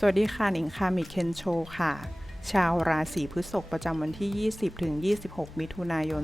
สวัสดีค่ะหนิงคามิเคนโชค่ะ ชาวราศีพฤษภประจำวันที่ 20ถึง26 มิถุนายน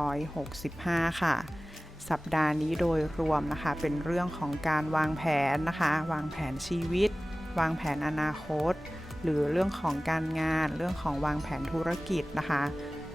2565 ค่ะ สัปดาห์นี้โดยรวมนะคะ เป็นเรื่องของการวางแผนนะคะ วางแผนชีวิต วางแผนอนาคต หรือเรื่องของการงาน เรื่องของวางแผนธุรกิจนะคะ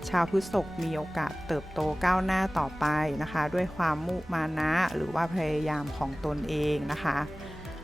ชาวพฤษภมีโอกาสเติบโตก้าวหน้าต่อไปนะคะ ด้วยความมุมานะ หรือว่าพยายามของตนเองนะคะ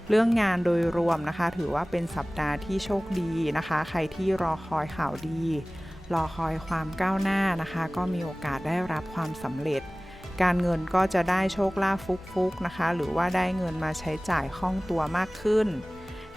เรื่องงานโดยรวมนะคะ ถือว่าเป็นสัปดาห์ที่โชคดีนะคะ ใครที่รอคอยข่าวดี รอคอยความก้าวหน้านะคะ ก็มีโอกาสได้รับความสำเร็จ การเงินก็จะได้โชคลาภฟุกๆนะคะ หรือว่าได้เงินมาใช้จ่ายคล่องตัวมากขึ้น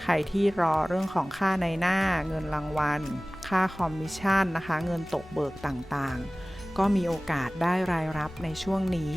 ใครที่รอเรื่องของค่าในหน้า เงินรางวัล ค่าคอมมิชชั่นนะคะ เงินตกเบิกต่างๆ ก็มีโอกาสได้รายรับในช่วงนี้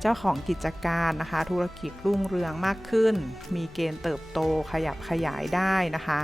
เจ้าของกิจการนะคะ ธุรกิจรุ่งเรืองมากขึ้น มีเกณฑ์เติบโตขยับขยายได้นะคะ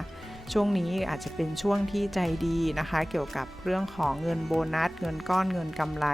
ช่วงนี้อาจจะเป็นช่วงที่ใจดีนะคะ เกี่ยวกับเรื่องของเงินโบนัส เงินก้อนเงินกำไร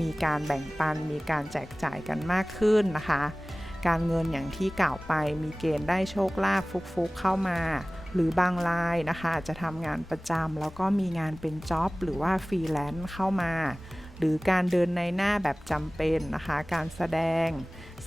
มีการแบ่งปัน มีการแจกจ่ายกันมากขึ้นนะคะ การเงินอย่างที่กล่าวไปมีเกณฑ์ได้โชคลาภฟุกๆเข้ามา หรือบางรายนะคะอาจจะทำงานประจำแล้วก็มีงานเป็นจ็อบหรือว่าฟรีแลนซ์เข้ามา หรือการเดินในหน้าแบบจำเป็นนะคะ การแสดง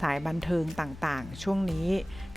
สายบันเทิงต่างๆ ช่วงนี้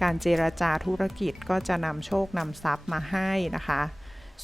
การเจรจาธุรกิจก็จะนำโชคนำทรัพย์มาให้นะคะ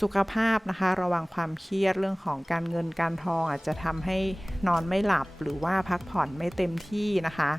สุขภาพนะคะ ระวังความเครียดเรื่องของการเงินการทองอาจจะทำให้นอนไม่หลับหรือว่าพักผ่อนไม่เต็มที่นะคะ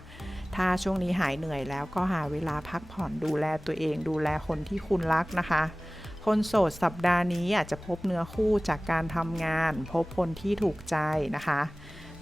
ถ้าช่วงนี้หายเหนื่อยแล้วก็หาเวลาพักผ่อนดูแลตัวเอง ดูแลคนที่คุณรักนะคะ คนโสดสัปดาห์นี้อาจจะพบเนื้อคู่จากการทำงาน พบคนที่ถูกใจนะคะ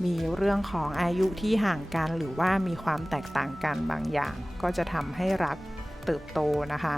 มีเรื่องของอายุที่ห่างกันหรือว่ามีความแตกต่างกันบางอย่าง ก็จะทำให้รักเติบโตนะคะ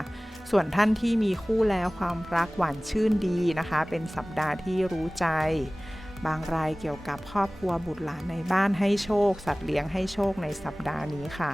ส่วนท่านที่มีคู่แล้วความรักหวานชื่นดีนะคะ เป็นสัปดาห์ที่รู้ใจ บางรายเกี่ยวกับครอบครัวบุตรหลานในบ้านให้โชค สัตว์เลี้ยงให้โชคในสัปดาห์นี้ค่ะ